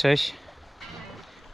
Cześć.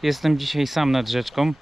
Jestem dzisiaj sam nad rzeczką.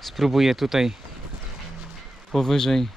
Spróbuję tutaj powyżej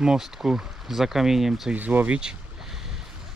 mostku za kamieniem coś złowić.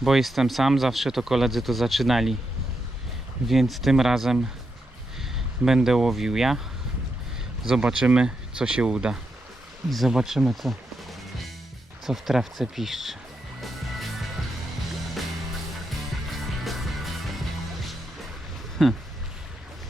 Bo jestem sam, zawsze to koledzy to zaczynali. Więc tym razem będę łowił ja. Zobaczymy co się uda. I zobaczymy co, co w trawce piszczy.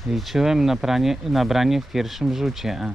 Liczyłem na, pranie, na branie w pierwszym rzucie. A.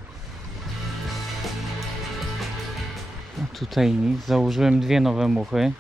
a tutaj nic. Założyłem dwie nowe muchy.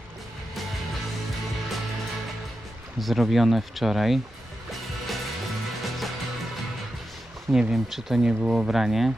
Zrobione wczoraj. Nie wiem, czy to nie było branie.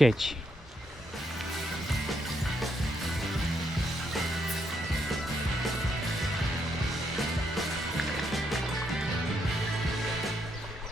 Sieć.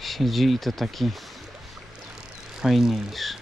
Siedzi i to taki fajniejszy.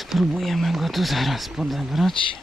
Spróbujemy go tu zaraz podebrać.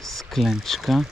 Sklęczka.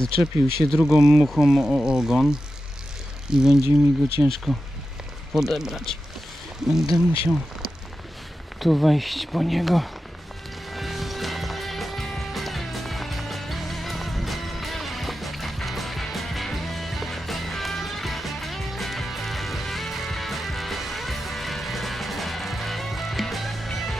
Zaczepił się drugą muchą o ogon i będzie mi go ciężko podebrać. Będę musiał tu wejść po niego.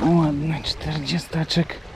Ładny czterdziestaczek.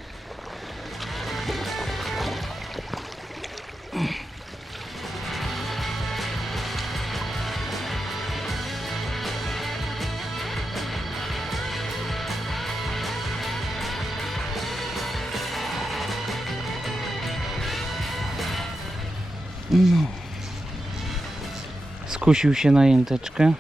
Skusił się na jęteczkę.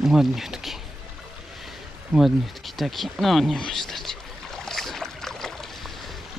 Ładniutki. Ładniutki taki. No nie ma starcie.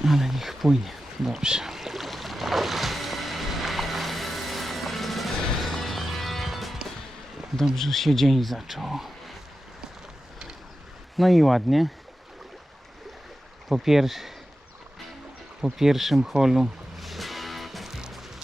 Ale niech płynie. Dobrze. Dobrze się dzień zaczął. No i ładnie. Po, pier... po pierwszym holu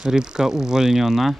rybka uwolniona.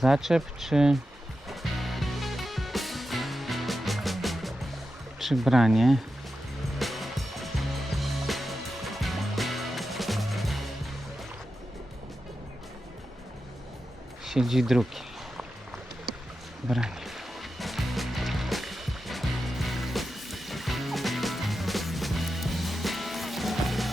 Zaczep czy czy branie? Siedzi drugi. Branie.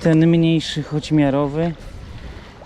Ten mniejszy, choć miarowy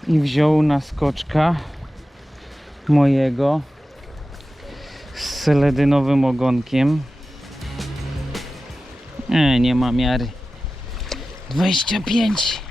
i wziął na skoczka mojego z seledynowym ogonkiem. E, nie ma miary. 25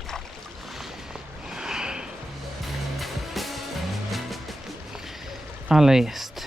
ale jest.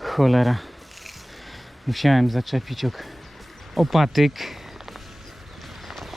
Cholera. Musiałem zaczepić ok opatyk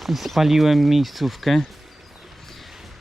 i spaliłem miejscówkę,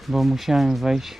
bo musiałem wejść.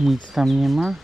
Nic tam nie ma.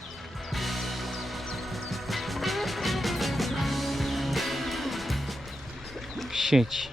Sieć.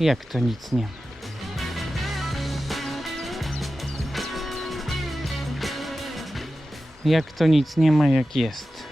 Jak to nic nie ma? Jak to nic nie ma, jak jest.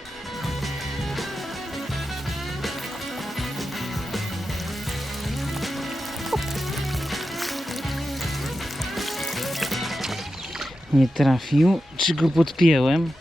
Nie trafił. Czy go podpięłem?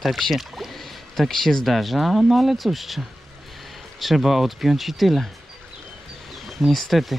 Tak się, tak się zdarza. No ale cóż, trze- trzeba odpiąć i tyle. Niestety.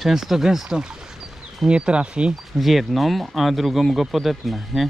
często gęsto nie trafi w jedną, a drugą go podepnę, nie?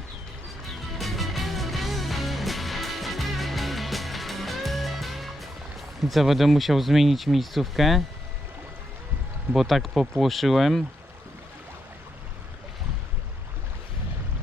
Co, będę musiał zmienić miejscówkę, bo tak popłoszyłem.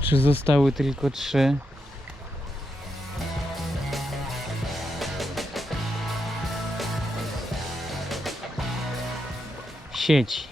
Czy zostały tylko trzy? Sieć.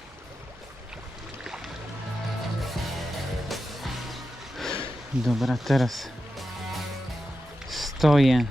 Dobra, teraz stoję.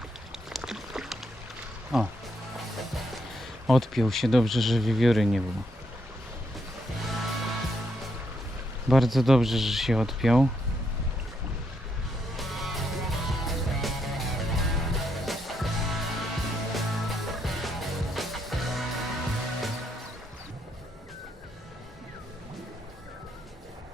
O. Odpiął się dobrze, że wiewióry nie było. Bardzo dobrze, że się odpiął.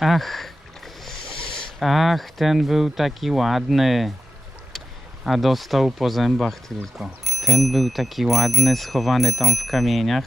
Ach, ach, ten był taki ładny, a dostał po zębach tylko. Ten był taki ładny, schowany tam w kamieniach.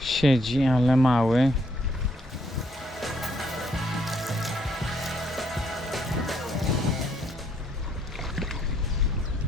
Siedzi, ale mały.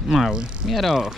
Mały, chyba.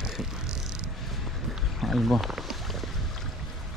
Albo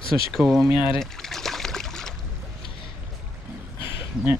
coś koło miary. Nie.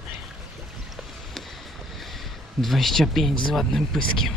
25 z ładnym pyskiem.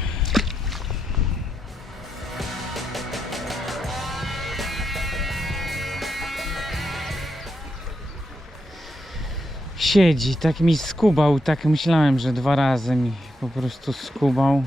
Siedzi, tak mi skubał, tak myślałem, że dwa razy mi po prostu skubał.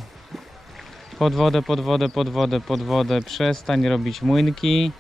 Pod wodę, pod wodę, pod wodę, pod wodę. Przestań robić młynki.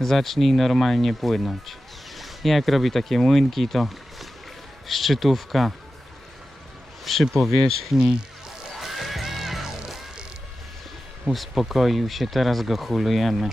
Zacznij normalnie płynąć. Jak robi takie młynki, to szczytówka przy powierzchni. Uspokoił się, teraz go hulujemy.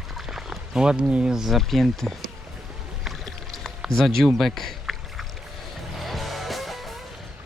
Ładnie jest zapięty za dzióbek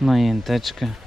na jęteczkę.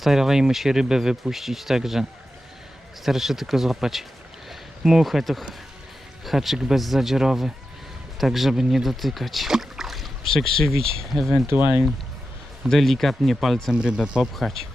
Starajmy się rybę wypuścić tak, że starszy tylko złapać muchę, to haczyk bezzadziorowy, tak żeby nie dotykać. Przekrzywić, ewentualnie delikatnie palcem rybę popchać.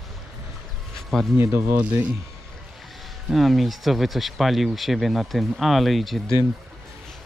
Wpadnie do wody i a miejscowy coś pali u siebie na tym, ale idzie dym.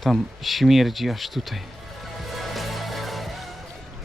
Tam śmierdzi aż tutaj.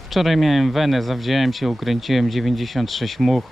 Wczoraj miałem wenę, zawdziałem się, ukręciłem 96 much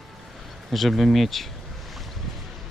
żeby mieć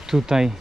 tutaj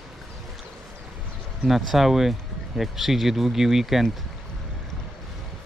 na cały, jak przyjdzie długi weekend,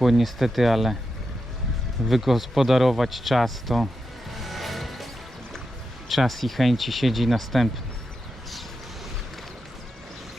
bo niestety, ale wygospodarować czas to czas i chęci siedzi następny.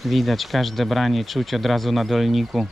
Widać każde branie, czuć od razu na dolniku.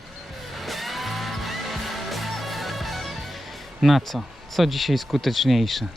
Na co? Co dzisiaj skuteczniejsze?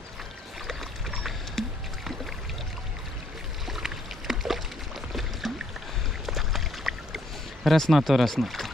Raz na to, raz na to.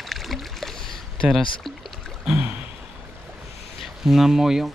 Teraz na moją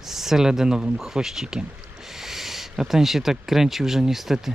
seledenowym chwościkiem. A ten się tak kręcił, że niestety,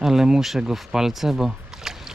ale muszę go w palce, bo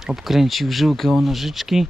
obkręcił żyłkę o nożyczki.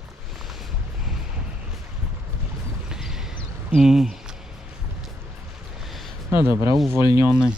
I no dobra, uwolniony.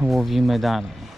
Łowimy dalej.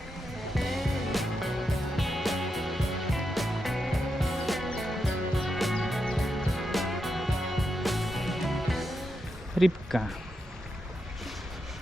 Rybka.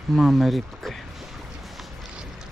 Mamy rybkę.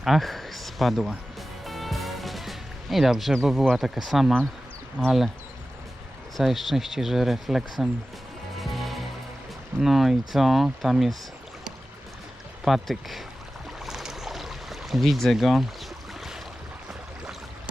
Ach, spadła. I dobrze, bo była taka sama, ale całe szczęście, że refleksem. No i co? Tam jest patyk. Widzę go.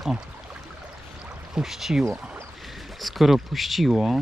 O. Puściło. Skoro puściło,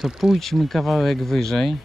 to pójdźmy kawałek wyżej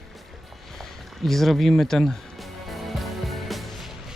i zrobimy ten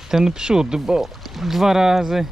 ten przód, bo dwa razy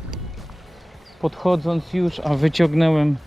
podchodząc już, a wyciągnąłem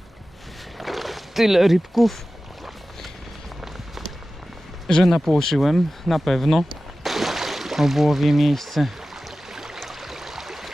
tyle rybków, że napłoszyłem na pewno obłowie miejsce,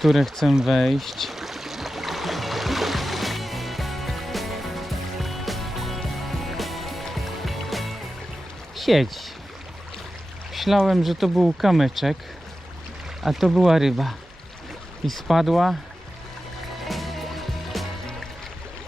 które chcę wejść. Siedź. Myślałem, że to był kamyczek, a to była ryba. I spadła.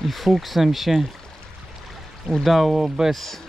I fuksem się udało bez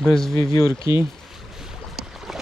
bez wiewiórki,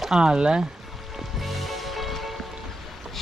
ale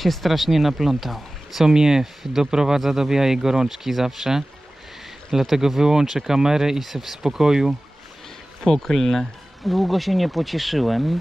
się strasznie naplątał. Co mnie doprowadza do białej gorączki zawsze. Dlatego wyłączę kamerę i se w spokoju poklnę. Długo się nie pocieszyłem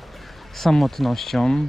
samotnością,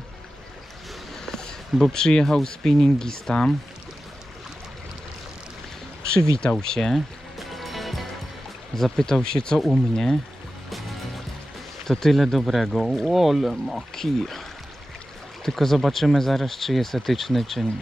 bo przyjechał spinningista. Przywitał się. Zapytał się co u mnie. To tyle dobrego. Ole maki. Tylko zobaczymy zaraz czy jest etyczny czy nie.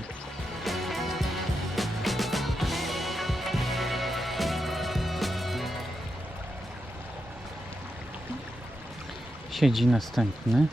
Siedzi następny.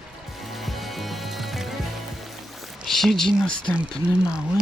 Siedzi następny mały.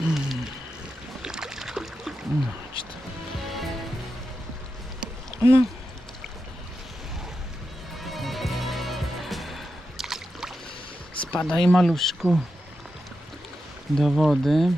Mm. No, chodź tu. No. Spadaj maluszku do wody.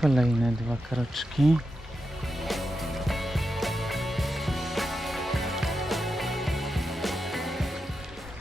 Kolejne dwa kroczki.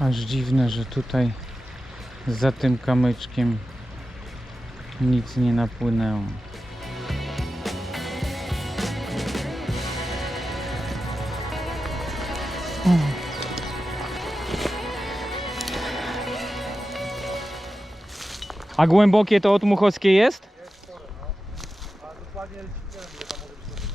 Aż dziwne, że tutaj za tym kamyczkiem nic nie napłynęło.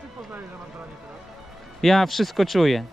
Czym poznajesz, że mam branie teraz? Ja wszystko czuję.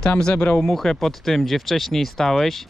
Tam zebrał muchę pod tym, gdzie wcześniej stałeś.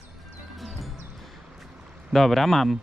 Dobra, mam.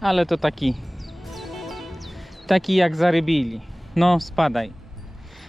Ale to taki. Taki jak zarybili. No, spadaj.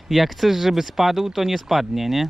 Jak chcesz, żeby spadł, to nie spadnie, nie?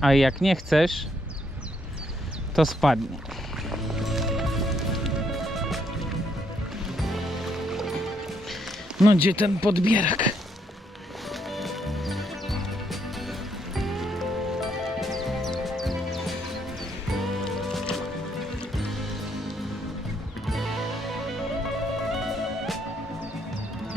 A jak nie chcesz, to spadnie. No gdzie ten podbierak?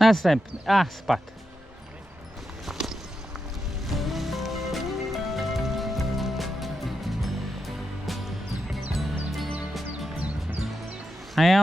Następny. A, spadł.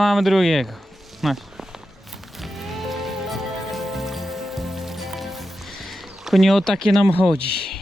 Mam drugiego. Tylko nie o takie nam chodzi.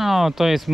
O, to jest.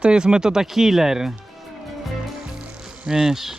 To jest metoda killer. Wiesz.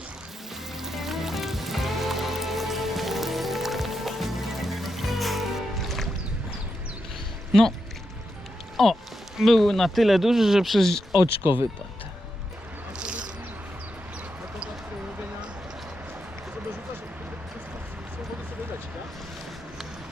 No. O, był na tyle duży, że przez oczko wypadł.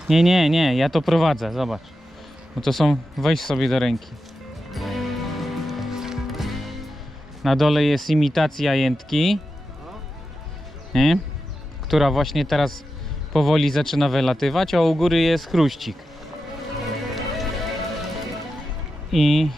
Nie, nie, nie, ja to prowadzę, zobacz. Bo to są, weź sobie do ręki. Na dole jest imitacja jętki, nie? która właśnie teraz powoli zaczyna wylatywać, a u góry jest chruścik. I,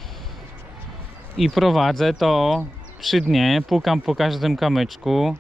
I prowadzę to przy dnie, pukam po każdym kamyczku.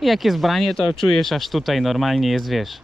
I jak jest branie, to czujesz aż tutaj normalnie jest, wiesz,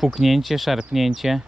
puknięcie, szarpnięcie.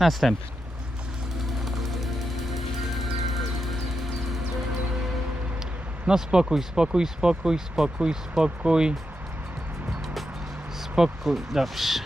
Następny. No spokój, spokój, spokój, spokój, spokój. Spokój, dobrze.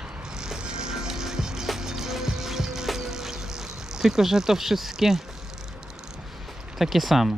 Tylko, że to wszystkie takie same.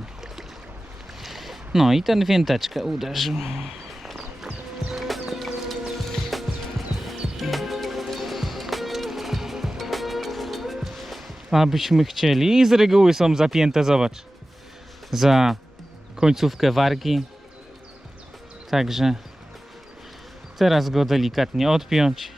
No i ten więteczkę uderzył. Abyśmy chcieli. I z reguły są zapięte, zobacz. Za końcówkę wargi. Także teraz go delikatnie odpiąć.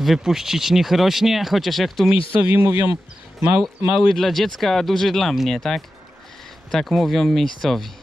Wypuścić niech rośnie, chociaż jak tu miejscowi mówią mał, mały dla dziecka, a duży dla mnie, tak? Tak mówią miejscowi.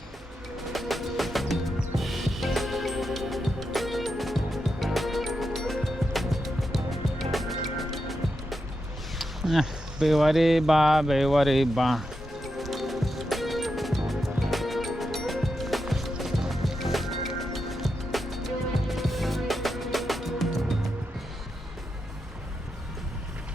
Była ryba, była ryba.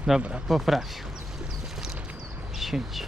Dobra, poprawił. Siedzi.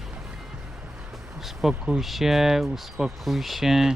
Uspokój się, uspokój się.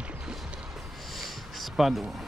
Spadło.